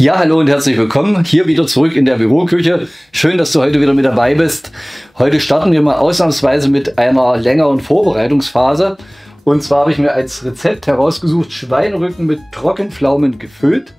Ja, hallo und herzlich willkommen hier wieder zurück in der Büroküche. Schön, dass du heute wieder mit dabei bist. Heute starten wir mal ausnahmsweise mit einer längeren Vorbereitungsphase. Und zwar habe ich mir als Rezept herausgesucht, Schweinerücken mit Trockenpflaumen gefüllt.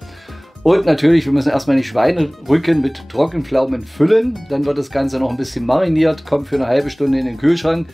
Und natürlich, wir müssen erstmal die Schweinerücken mit Trockenpflaumen füllen. Dann wird das Ganze noch ein bisschen mariniert, kommt für eine halbe Stunde in den Kühlschrank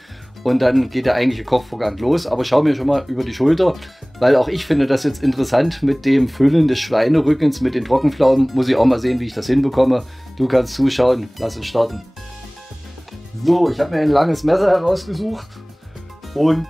und dann geht der eigentliche Kochvorgang los. Aber schau mir schon mal über die Schulter, weil auch ich finde das jetzt interessant mit dem Füllen des Schweinerückens mit den Trockenpflaumen. Muss ich auch mal sehen, wie ich das hinbekomme. Du kannst zuschauen, lass uns starten. So, ich habe mir ein langes Messer herausgesucht und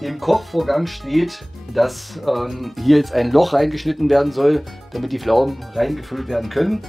im Kochvorgang steht, dass ähm, hier jetzt ein Loch reingeschnitten werden soll, damit die Pflaumen reingefüllt werden können.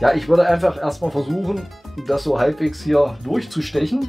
Ja, ich würde einfach erstmal versuchen, das so halbwegs hier durchzustechen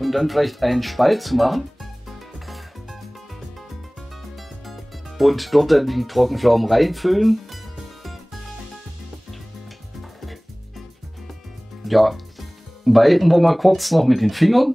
und dann vielleicht einen Spalt zu machen. Und dort dann die Trockenpflaumen reinfüllen. Ja, weiten wir mal kurz noch mit den Fingern.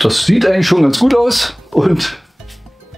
Das sieht eigentlich schon ganz gut aus und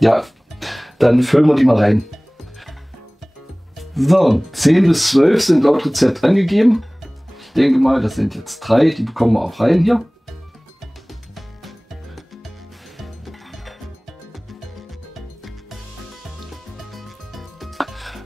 ja, dann füllen wir die mal rein. So, 10 bis 12 sind laut Rezept angegeben. Denke mal, das sind jetzt drei, die bekommen wir auch rein hier.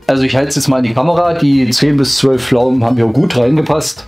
Also ich halte es jetzt mal in die Kamera. Die 10 bis 12 Pflaumen haben hier gut reingepasst.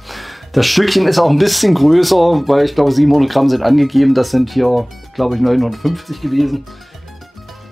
Das Stückchen ist auch ein bisschen größer, weil ich glaube 700 Gramm sind angegeben. Das sind hier, glaube ich, 950 gewesen.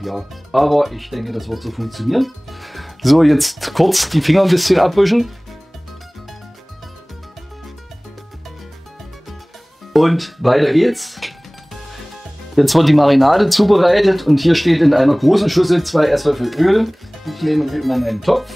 Ja, aber ich denke, das wird so funktionieren. So, jetzt kurz die Finger ein bisschen abwischen. Und weiter geht's. Jetzt wird die Marinade zubereitet und hier steht in einer großen Schüssel zwei Esslöffel Öl. Ich nehme wie immer einen Topf.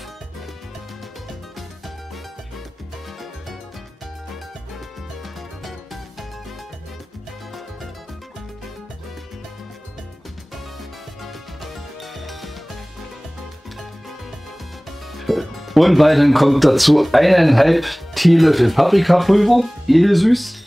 Und weiterhin kommt dazu eineinhalb Teelöffel Paprikapulver, edelsüß.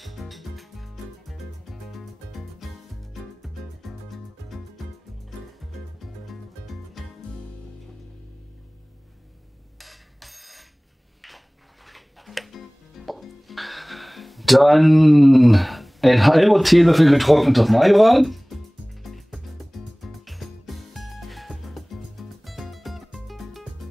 Dann ein halber Teelöffel getrockneter Majoran.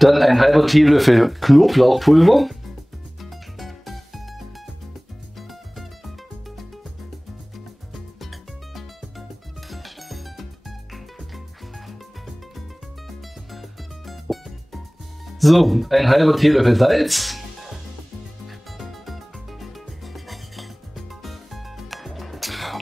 Dann ein halber Teelöffel Knoblauchpulver. So, ein halber Teelöffel Salz.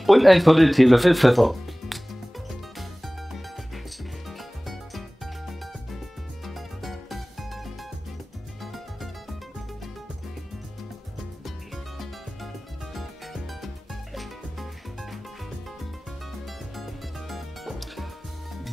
Und ein Viertel Teelöffel Pfeffer.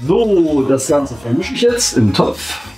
So, das Ganze vermische ich jetzt im Topf.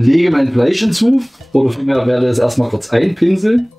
Lege mein Fleisch hinzu oder vielmehr werde es erstmal kurz einpinseln.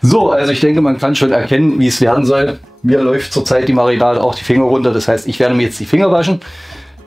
So, also ich denke, man kann schon erkennen, wie es werden soll. Mir läuft zurzeit die Marinade auch die Finger runter. Das heißt, ich werde mir jetzt die Finger waschen.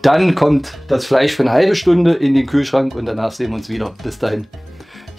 Dann kommt das Fleisch für eine halbe Stunde in den Kühlschrank und danach sehen wir uns wieder. Bis dahin.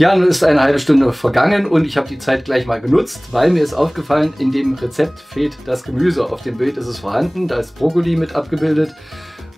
Ja, nun ist eine halbe Stunde vergangen und ich habe die Zeit gleich mal genutzt, weil mir ist aufgefallen, in dem Rezept fehlt das Gemüse. Auf dem Bild ist es vorhanden, da ist Brokkoli mit abgebildet.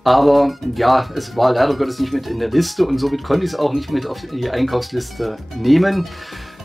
Aber ja, es war leider Gottes nicht mit in der Liste und somit konnte ich es auch nicht mit auf die Einkaufsliste nehmen.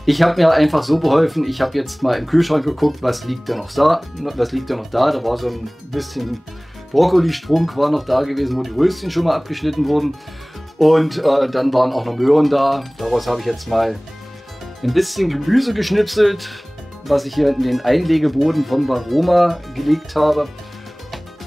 Ich habe mir einfach so beholfen, ich habe jetzt mal im Kühlschrank geguckt, was liegt da noch da, was liegt da noch da. Da war so ein bisschen Brokkoli-Strunk war noch da gewesen, wo die Röschen schon mal abgeschnitten wurden. Und äh, dann waren auch noch Möhren da. Daraus habe ich jetzt mal ein bisschen Gemüse geschnipselt, was ich hier in den Einlegeboden von Varoma gelegt habe.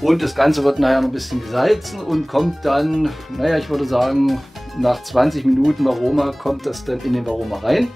Und das Ganze wird nachher noch ein bisschen gesalzen und kommt dann, naja, ich würde sagen, nach 20 Minuten Varoma kommt das dann in den Varoma rein.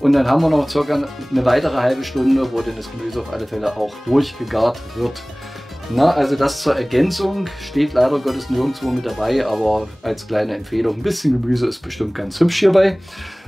Und dann haben wir noch circa eine weitere halbe Stunde, wo dann das Gemüse auf alle Fälle auch durchgegart wird. Na, also das zur Ergänzung steht leider Gottes nirgendwo mit dabei, aber als kleine Empfehlung, ein bisschen Gemüse ist bestimmt ganz hübsch hierbei.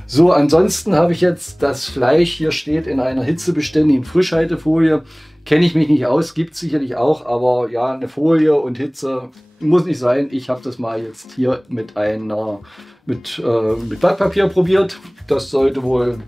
So, ansonsten habe ich jetzt das Fleisch hier steht in einer hitzebeständigen Frischhaltefolie. Kenne ich mich nicht aus, gibt es sicherlich auch, aber ja, eine Folie und Hitze muss nicht sein. Ich habe das mal jetzt hier mit einer mit, äh, mit Backpapier probiert. Das sollte wohl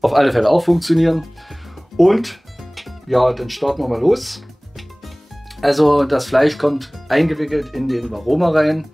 auf alle Fälle auch funktionieren. Und ja, dann starten wir mal los. Also das Fleisch kommt eingewickelt in den Varoma rein.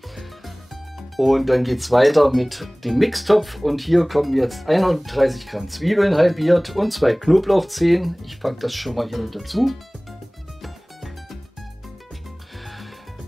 Und dann geht es weiter mit dem Mixtopf. Und hier kommen jetzt 130 Gramm Zwiebeln halbiert und zwei Knoblauchzehen. Ich packe das schon mal hier mit dazu.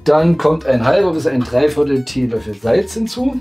Dann kommt ein halber bis ein Dreiviertel Teelöffel Salz hinzu.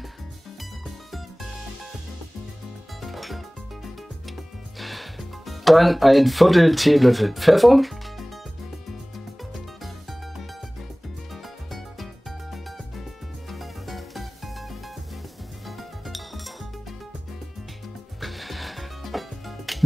Dann ein Viertel Teelöffel Pfeffer.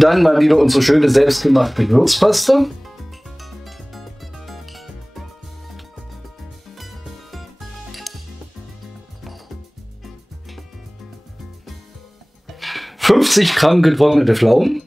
'Dann mal wieder unsere schöne selbstgemachte Gewürzpaste. Fünfzig Gramm getrocknete Pflaumen.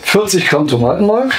Vierzig Gramm Tomatenmark.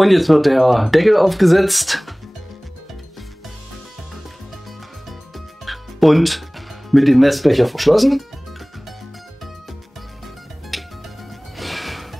Und jetzt wird der Deckel aufgesetzt. Und mit dem Messbecher verschlossen.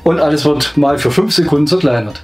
Und alles wird mal für 5 Sekunden zerkleinert.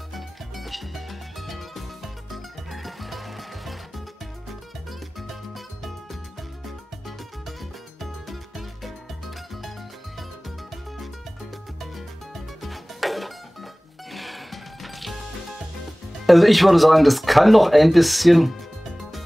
Also ich würde sagen, das kann noch ein bisschen,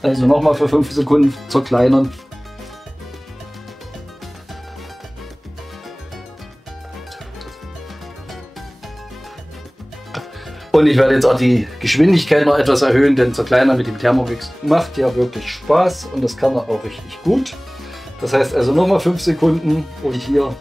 also nochmal für 5 Sekunden zerkleinern. Und ich werde jetzt auch die Geschwindigkeit noch etwas erhöhen, denn zerkleinern mit dem Thermomix macht ja wirklich Spaß und das kann er auch richtig gut. Das heißt also nochmal 5 Sekunden und hier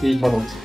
gehe ich mal noch zu.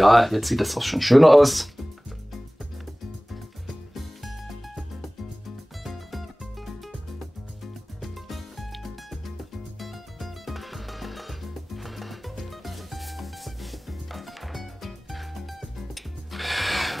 Ja, jetzt sieht das doch schon schöner aus.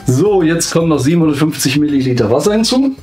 So, jetzt kommen noch 750 Milliliter Wasser hinzu.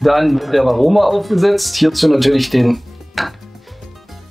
Dann wird der Aroma aufgesetzt. Hierzu natürlich den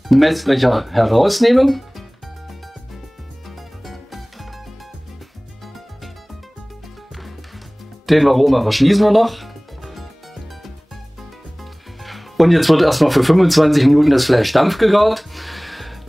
Messbecher herausnehmen. Den Aroma verschließen wir noch. Und jetzt wird erstmal für 25 Minuten das Fleisch dampfgegart.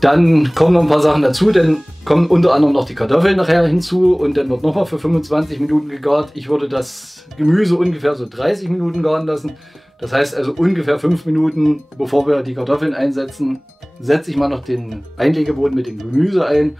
Dann kommen noch ein paar Sachen dazu, denn kommen unter anderem noch die Kartoffeln nachher hinzu und dann wird nochmal für 25 Minuten gegart. Ich würde das Gemüse ungefähr so 30 Minuten garen lassen. Das heißt also ungefähr 5 Minuten, bevor wir die Kartoffeln einsetzen, setze ich mal noch den Einlegeboden mit dem Gemüse ein.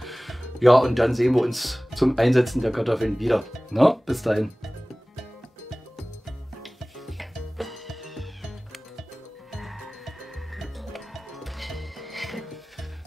Ja, und dann sehen wir uns zum Einsetzen der Kartoffeln wieder. Na, bis dahin.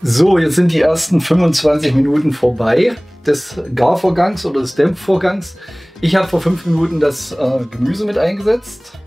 So, jetzt sind die ersten 25 Minuten vorbei des Garvorgangs oder des Dämpfvorgangs. Ich habe vor 5 Minuten das äh, Gemüse mit eingesetzt.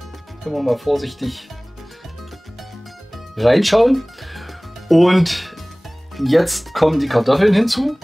Können wir mal vorsichtig reinschauen. Und jetzt kommen die Kartoffeln hinzu.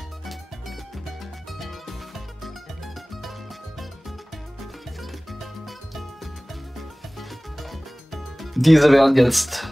Diese werden jetzt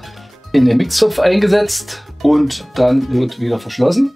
in den Mixtopf eingesetzt und dann wird wieder verschlossen.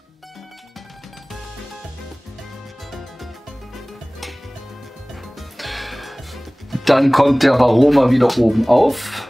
Dann kommt der Varoma wieder oben auf.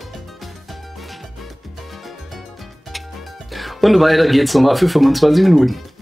Und weiter geht es nochmal für 25 Minuten.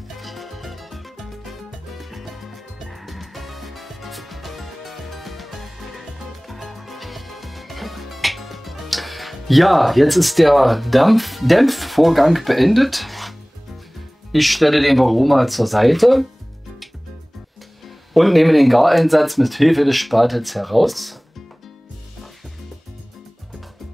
Ja, jetzt ist der Dampf Dämpfvorgang beendet. Ich stelle den Aroma zur Seite und nehme den Gareinsatz mit Hilfe des Spatels heraus.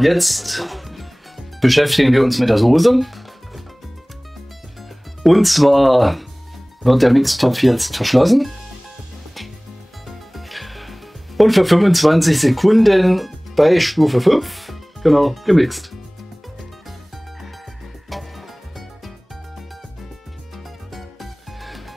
Jetzt beschäftigen wir uns mit der Soße. Und zwar wird der Mixtopf jetzt verschlossen und für 25 Sekunden bei Stufe 5 genau gemixt.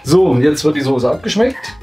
So, jetzt wird die Soße abgeschmeckt.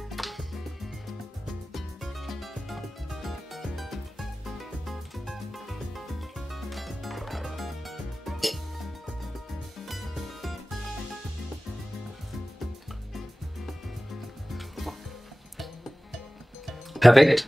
Perfekt.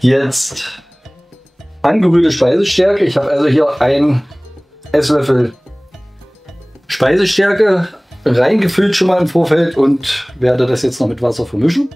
Jetzt angerührte Speisestärke. Ich habe also hier einen Esslöffel Speisestärke reingefüllt schon mal im Vorfeld und werde das jetzt noch mit Wasser vermischen.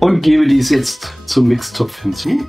Und gebe dies jetzt zum Mixtopf hinzu.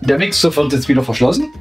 Der Mixtopf wird jetzt wieder verschlossen.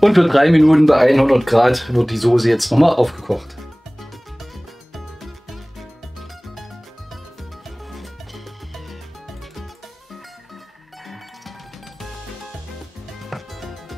Und für drei Minuten bei 100 Grad wird die Soße jetzt nochmal aufgekocht.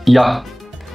Ja,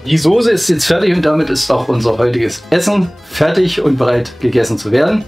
die Soße ist jetzt fertig und damit ist auch unser heutiges Essen fertig und bereit gegessen zu werden.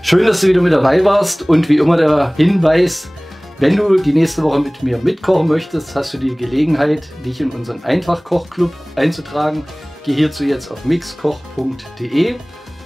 Schön, dass du wieder mit dabei warst und wie immer der Hinweis, wenn du die nächste Woche mit mir mitkochen möchtest, hast du die Gelegenheit, dich in unseren Einfachkochclub einzutragen. Geh hierzu jetzt auf mixkoch.de,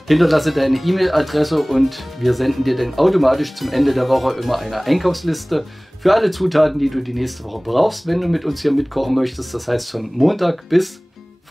hinterlasse deine E-Mail-Adresse und wir senden dir dann automatisch zum Ende der Woche immer eine Einkaufsliste für alle Zutaten, die du die nächste Woche brauchst, wenn du mit uns hier mitkochen möchtest. Das heißt von Montag bis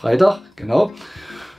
Freitag, genau.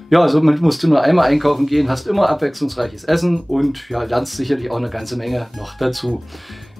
Ja, somit musst du nur einmal einkaufen gehen, hast immer abwechslungsreiches Essen und ja, lernst sicherlich auch eine ganze Menge noch dazu.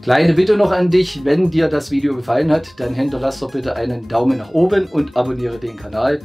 Kleine Bitte noch an dich, wenn dir das Video gefallen hat, dann hinterlass doch bitte einen Daumen nach oben und abonniere den Kanal.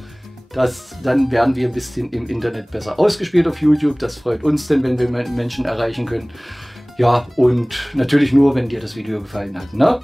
Das, dann werden wir ein bisschen im Internet besser ausgespielt auf YouTube. Das freut uns denn, wenn wir Menschen erreichen können. Ja, und natürlich nur, wenn dir das Video gefallen hat. Ne?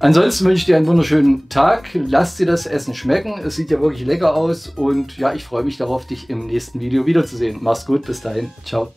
Ansonsten wünsche ich dir einen wunderschönen Tag. Lass dir das Essen schmecken. Es sieht ja wirklich lecker aus. Und ja, ich freue mich darauf, dich im nächsten Video wiederzusehen. Mach's gut, bis dahin. Ciao.